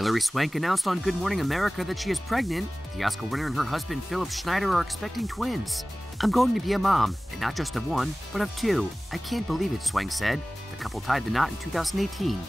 Hilary Swank announced on Good Morning America that she is pregnant. The Oscar winner and her husband Philip Schneider are expecting twins. I'm going to be a mom, and not just of one, but of two. I can't believe it, Swank said. The couple tied the knot in 2018.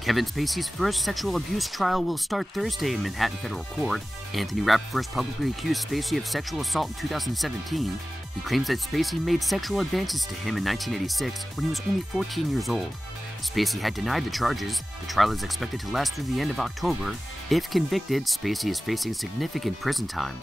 Kevin Spacey's first sexual abuse trial will start Thursday in Manhattan Federal Court. Anthony Rapp first publicly accused Spacey of sexual assault in 2017. He claims that Spacey made sexual advances to him in 1986 when he was only 14 years old. Spacey had denied the charges. The trial is expected to last through the end of October. If convicted, Spacey is facing significant prison time.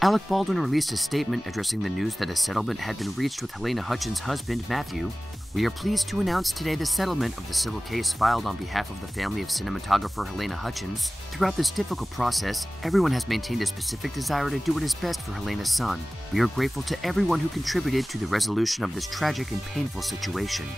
Alec Baldwin released a statement addressing the news that a settlement had been reached with Halyna Hutchins' husband, Matthew. We are pleased to announce today the settlement of the civil case filed on behalf of the family of cinematographer Halyna Hutchins. Throughout this difficult process, everyone has maintained a specific desire to do what is best for Halyna's son. We are grateful to everyone who contributed to the resolution of this tragic and painful situation.